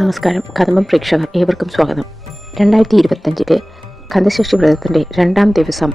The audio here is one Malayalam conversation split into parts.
നമസ്കാരം. കദമ്പം പ്രേക്ഷകർ ഏവർക്കും സ്വാഗതം. രണ്ടായിരത്തി ഇരുപത്തഞ്ചിലെ കന്ദശഷ്ടി വ്രതത്തിന്റെ രണ്ടാം ദിവസം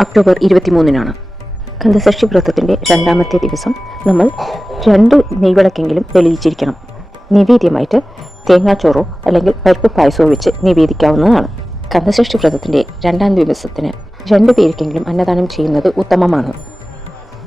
ഒക്ടോബർ ഇരുപത്തിമൂന്നിനാണ്. കന്ദശഷ്ടി വ്രതത്തിന്റെ രണ്ടാമത്തെ ദിവസം നമ്മൾ രണ്ട് നെയ്വിളക്കെങ്കിലും തെളിയിച്ചിരിക്കണം. നിവേദ്യമായിട്ട് തേങ്ങാച്ചോറോ അല്ലെങ്കിൽ പരിപ്പ് പായസമോ വെച്ച് നിവേദിക്കാവുന്നതാണ്. കന്ദശഷ്ടി വ്രതത്തിന്റെ രണ്ടാം ദിവസത്തിന് രണ്ട് പേർക്കെങ്കിലും അന്നദാനം ചെയ്യുന്നത് ഉത്തമമാണ്.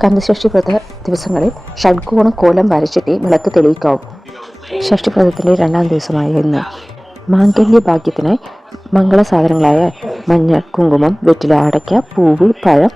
കന്ദശഷ്ടി വ്രത ദിവസങ്ങളിൽ ഷഡ്കോണ കോലം വരച്ചിട്ട് വിളക്ക് തെളിയിക്കാവും. ഷഷ്ടിപ്രദത്തിന്റെ രണ്ടാം ദിവസമായ ഇന്ന് മാംഗല്യ ഭാഗ്യത്തിന് മംഗള സാധനങ്ങളായ മഞ്ഞൾ കുങ്കുമം വെറ്റില അടയ്ക്ക പൂവ് പഴം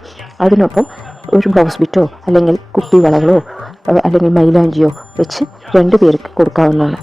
അതിനൊപ്പം ഒരു ബ്ലൗസ് ബിറ്റോ അല്ലെങ്കിൽ കുപ്പി വളകളോ അല്ലെങ്കിൽ മൈലാഞ്ചിയോ വെച്ച് രണ്ട് പേർക്ക് കൊടുക്കാവുന്നതാണ്.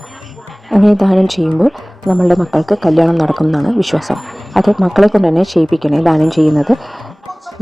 അങ്ങനെ ദാനം ചെയ്യുമ്പോൾ നമ്മളുടെ മക്കൾക്ക് കല്യാണം നടക്കുമെന്നാണ് വിശ്വാസം. അത് മക്കളെ കൊണ്ട് തന്നെ ചെയ്യിപ്പിക്കണേ ദാനം ചെയ്യുന്നത്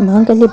മാംഗല്യ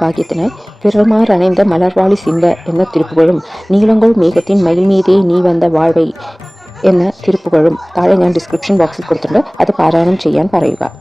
ഭാഗ്യത്തിനായി மலர்வாளி சிந்த என திருப்புகழும்? நீளங்கோள் மேகத்தின் மயில் மீதே நீ வந்த வாழ்வை എന്ന തിരുപ്പുകളും താഴെ ഞാൻ ഡിസ്ക്രിപ്ഷൻ ബോക്സിൽ കൊടുത്തിട്ടുണ്ട്. അത് പാരായണം ചെയ്യാൻ പറയുക.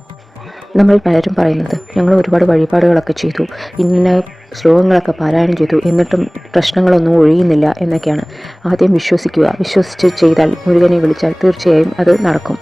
നമ്മൾ പലരും പറയുന്നത് ഞങ്ങൾ ഒരുപാട് വഴിപാടുകളൊക്കെ ചെയ്തു. ഇന്ന ശ്ലോകങ്ങളൊക്കെ പാരായണം ചെയ്തു. എന്നിട്ടും പ്രശ്നങ്ങളൊന്നും ഒഴിയുന്നില്ല എന്നൊക്കെയാണ്. ആദ്യം വിശ്വസിക്കുക. വിശ്വസിച്ച് ചെയ്താൽ മുരുകനെ വിളിച്ചാൽ തീർച്ചയായും അത് നടക്കും.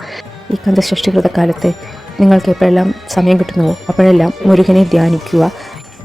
ഈ കന്ധസൃഷ്ടികൃത കാലത്തെ നിങ്ങൾക്ക് എപ്പോഴെല്ലാം സമയം കിട്ടുന്നുവോ അപ്പോഴെല്ലാം മുരുകനെ ധ്യാനിക്കുക.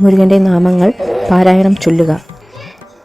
മുരുകന്റെ നാമങ്ങൾ பாராயணம் சொல்லுக.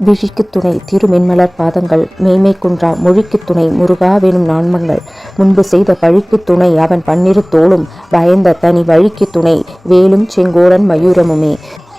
விழிக்கு துணை திருமென்மலர் பாதங்கள் மெய்மை குன்றா மொழிக்கு துணை முருகா வெனும் நான்மங்கள். முன்பு செய்த பழிக்கு துணை அவன் பன்னிரு தோளும் வயந்த தனி வழிக்கு துணை வேலும் செங்கோடன் மயூரமுமே.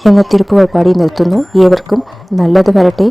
എന്ന തിരുപ്പുകൾ പാടി നിർത്തുന്നു ഏവർക്കും നല്ലത് വരട്ടെ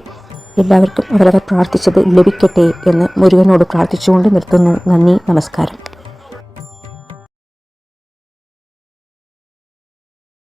എല്ലാവർക്കും അവരവർ പ്രാർത്ഥിച്ചത് ലഭിക്കട്ടെ എന്ന് മുരുകനോട് പ്രാർത്ഥിച്ചുകൊണ്ട് നിർത്തുന്നു നന്ദി നമസ്കാരം